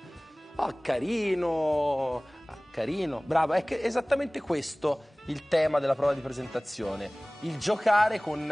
Oh, carino, ah, carino, bravo. È esattamente questo il tema della prova di presentazione. Il giocare con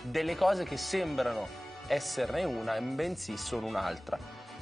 delle cose che sembrano esserne una e bensì sono un'altra.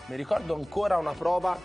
Mi ricordo ancora una prova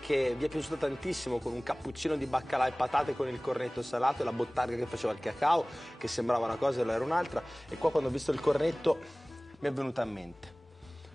che vi è piaciuta tantissimo con un cappuccino di baccalà e patate con il cornetto salato e la bottarga che faceva il cacao, che sembrava una cosa e lo era un'altra. E qua quando ho visto il cornetto mi è venuta in mente.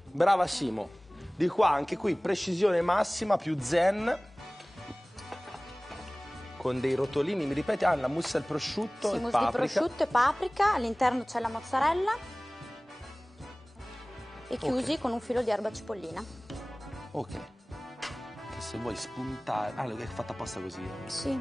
Brava Simo. Di qua anche qui precisione massima più zen con dei rotolini, mi ripeti, ah, la mousse al prosciutto Sì, e paprika. prosciutto e paprika, all'interno c'è la mozzarella e chiusi con un filo di erba cipollina. Ok. Che se vuoi spuntare, ah, è fatta apposta così. eh. Sì.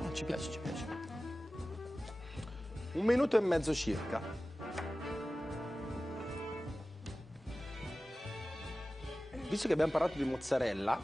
Ah, ci piace, ci piace. Un minuto e mezzo circa. Visto che abbiamo parlato di mozzarella,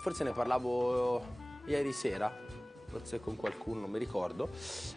forse ne parlavo ieri sera, forse con qualcuno, non mi ricordo.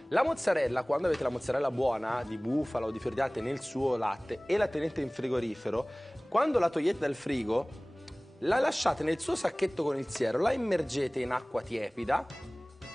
La mozzarella, quando avete la mozzarella buona di bufala o di fior di latte nel suo latte e la tenete in frigorifero, quando la togliete dal frigo, la lasciate nel suo sacchetto con il siero, la immergete in acqua tiepida,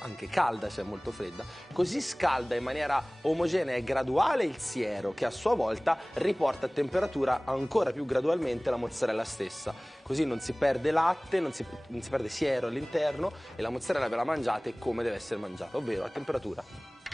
anche calda se è molto fredda, così scalda in maniera omogenea e graduale il siero che a sua volta riporta a temperatura ancora più gradualmente la mozzarella stessa. Così non si perde latte, non si, non si perde siero all'interno e la mozzarella ve la mangiate come deve essere mangiata, ovvero a temperatura.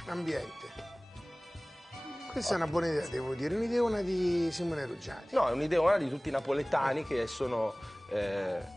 Ambiente. Questa è una buona idea, devo dire, un'ideona di Simone Ruggiati. No, è un'ideona di tutti i napoletani che sono... eh,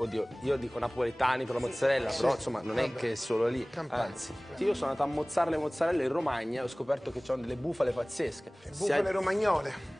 Oddio, io dico napoletani per la mozzarella, però insomma non è vabbè. che è solo lì. Campani. Anzi, sì, io sono andato a mozzare le mozzarelle in Romagna e ho scoperto che c'hanno delle bufale pazzesche. Se Bufale hai- romagnole.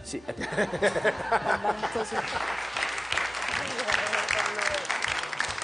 Sì,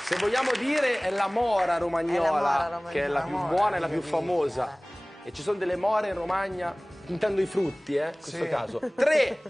se vogliamo dire è la mora romagnola, È la mora romagnola. che è la La più buona e la più famosa. E ci sono delle more in Romagna, intendo i frutti, eh, in questo Sì. caso. 3,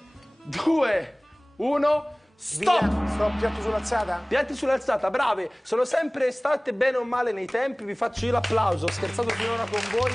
2, 1, stop! Via, stop, piatto sull'alzata? Piatti sull'alzata, brave, sono sempre state bene o male nei tempi, vi faccio io l'applauso, ho scherzato finora con voi,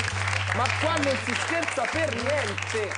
ma qua non si scherza per niente,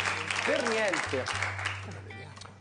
per niente,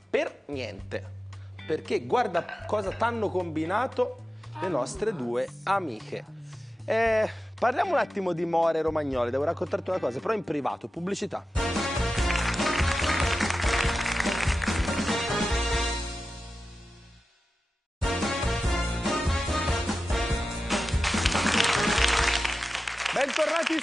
per niente, perché guarda cosa t'hanno combinato le nostre due amiche. Eh, parliamo un attimo di more romagnole, devo raccontarti una cosa, però in privato, pubblicità.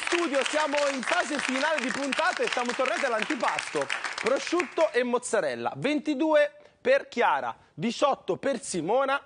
Studio, siamo in fase finale di puntata e siamo tornati all'antipasto. Prosciutto e mozzarella, 22 per Chiara, 18 per Simona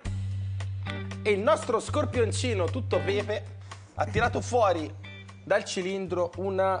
e il nostro scorpioncino tutto pepe ha tirato fuori dal cilindro una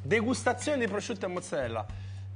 degustazione di prosciutto e mozzarella.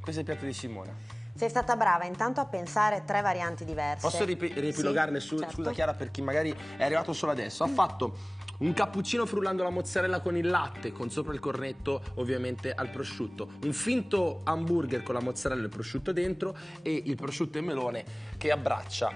Questo è il piatto di Simona. Sei stata brava intanto a pensare tre varianti diverse. Posso riepilogarne Sì, su, certo. scusa Chiara per chi magari è arrivato solo adesso. Ha fatto un cappuccino frullando la mozzarella con il latte, con sopra il cornetto ovviamente al prosciutto, un finto hamburger con la mozzarella e il prosciutto dentro e il prosciutto e melone che abbraccia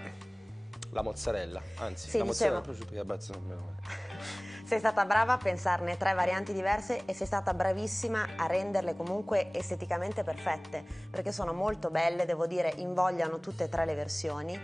la mozzarella, anzi Sì, la mozzarella e il prosciutto che abbracciano il melone. Sei stata brava a pensarne tre varianti diverse e sei stata bravissima a renderle comunque esteticamente perfette, perché sono molto belle, devo dire, invogliano tutte e tre le versioni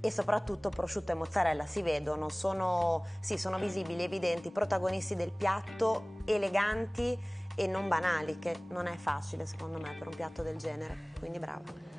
e soprattutto prosciutto e mozzarella si vedono, sono, sì, sono visibili, evidenti, protagonisti del piatto, eleganti e non banali, che non è facile secondo me per un piatto del genere. Quindi brava.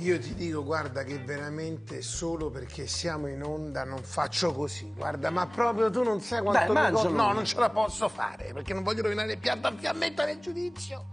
Io ti dico, guarda, che veramente solo perché siamo in onda non faccio così. Guarda, ma proprio tu non sai quanto Dai, mi. No, non ce la posso fare perché non voglio rovinare il piatto a fiammetta nel giudizio.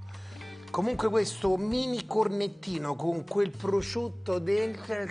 Comunque questo mini cornettino con quel prosciutto dentro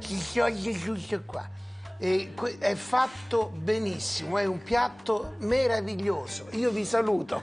si scioglie giusto qua. E è fatto benissimo, è un piatto meraviglioso. Io vi saluto.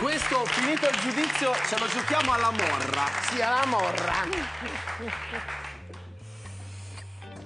Questo, finito il giudizio, ce lo giochiamo alla morra. Sia la morra.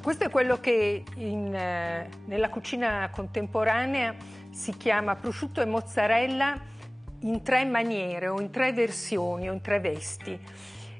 Questo è quello che in, eh, nella cucina contemporanea si chiama prosciutto e mozzarella in tre maniere o in tre versioni o in tre vesti.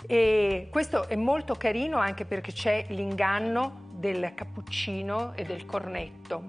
E questo è molto carino anche perché c'è l'inganno del cappuccino e del cornetto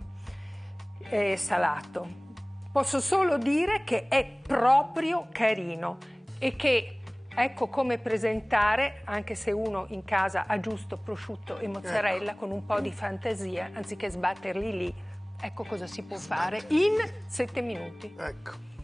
eh, salato. Posso solo dire che è proprio carino e che ecco come presentare, anche se uno in casa ha giusto prosciutto e mozzarella, con un po' di fantasia, anziché sbatterli lì, ecco cosa si può fare in sette minuti. Ecco.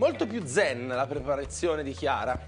Molto più zen la preparazione di Chiara.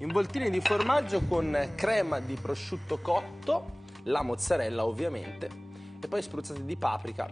Involtini di formaggio con crema di prosciutto cotto, la mozzarella ovviamente, e poi spruzzate di paprika.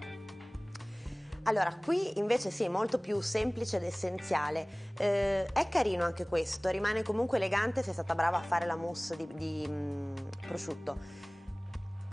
Allora, qui invece sì, è molto più semplice ed essenziale. Eh, è carino anche questo, rimane comunque elegante, sei stata brava a fare la mousse di, di, mm, prosciutto.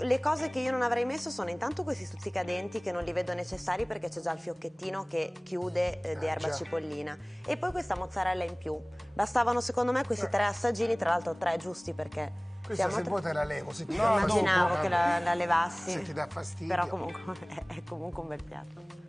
Le cose che io non avrei messo sono intanto questi stuzzicadenti che non li vedo necessari perché c'è già il fiocchettino che chiude eh, di erba già. cipollina e poi questa mozzarella in più. Bastavano secondo me questi tre assaggini, tra l'altro tre giusti perché Questa se vuoi te la levo, se ti dà Immaginavo dopo, che la, la levassi. Se ti dà fastidio. Però comunque è comunque un bel piatto.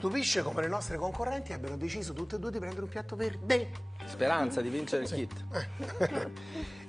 Stupisce come le nostre concorrenti abbiano deciso tutte e due di prendere un piatto verde. Speranza di vincere il kit.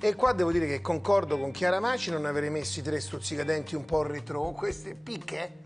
e qua devo dire che concordo con Chiara Maci, non avrei messo i tre stuzzicadenti un po' retro, queste picche.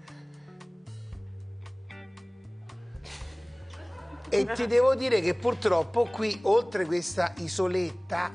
E ti devo dire che purtroppo qui, oltre questa isoletta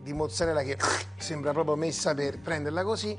di mozzarella che sembra proprio messa per prenderla così,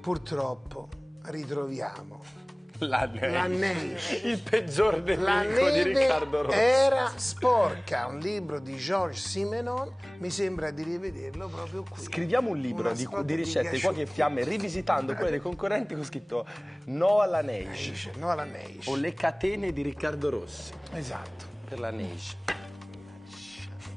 purtroppo ritroviamo La neve. La neve. Il peggior La nemico di Riccardo Rossi. era sporca, un libro di Georges Simenon, mi sembra di rivederlo proprio qui. Scriviamo un libro di, di ricette di fuochi e fiamme rivisitando quelle dei concorrenti con scritto No alla neige Dice, No alla neige. o Le catene di Riccardo Rossi Esatto. per la neige.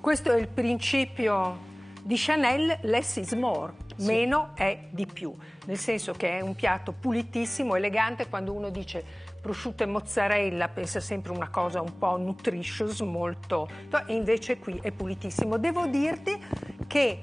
Questo è il principio di Chanel, less is more, meno è di più, nel senso che è un piatto pulitissimo, elegante, quando uno dice prosciutto e mozzarella pensa sempre una cosa un po' nutritious, molto... e invece qui è pulitissimo. Devo dirti che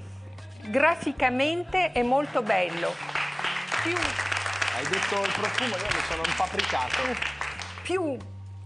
graficamente è molto bello, più Hai detto il profumo, io mi sono impapricato. più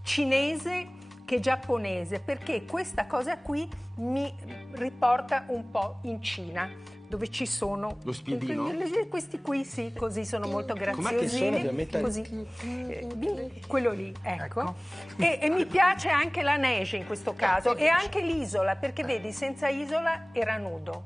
cinese che giapponese, perché questa cosa qui mi riporta un po' in Cina, dove ci sono Lo spiedino? questi qui sì, così sono molto graziosini, così. Eh, quello lì, ecco. E, e mi piace anche la neige in questo caso e anche l'isola, perché vedi, senza isola era nudo.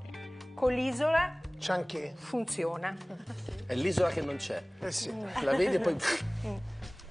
Con l'isola C'è anche. funziona. È l'isola che non c'è. Eh sì. La vedi e poi...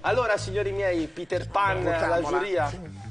Allora, signori miei, Peter Pan Votamola. giuria.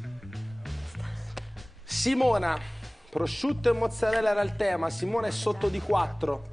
Simona, prosciutto e mozzarella era il tema. Simona è sotto di 4.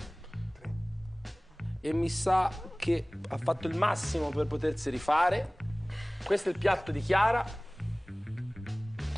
E mi sa che ha fatto il massimo per potersi rifare. Questo è il piatto di Chiara.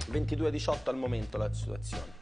22 a 18 al momento la situazione.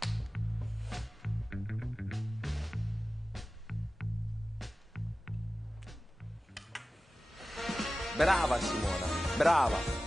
Brava Simona, brava.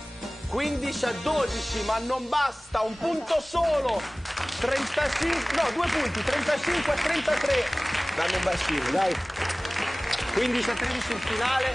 15 a 12, ma non basta, un punto solo. 35, no, due punti, 35 a 33. Dammi un bacino, dai. 15 a 13 in finale.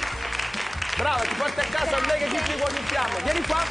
Brava, ti porti a casa un mega kit di cuochi in fiamme. Vieni qua.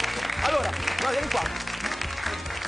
Allora, no, vieni qua.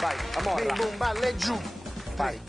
Vai, amore. Bim, bum, balla e giù. Pari,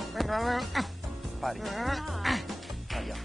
pari.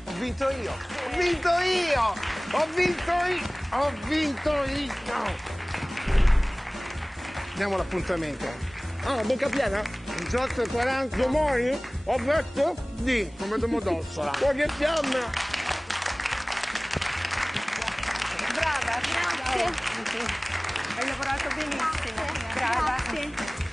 Ho vinto io. Ho vinto io. Ho vinto io. Ho vinto io. Diamo l'appuntamento. Ah, bocca piena? 18 e 40. domani ho detto di come domodossola. Poche fiamme! Brava, grazie. Hai lavorato benissimo. Brava. Grazie.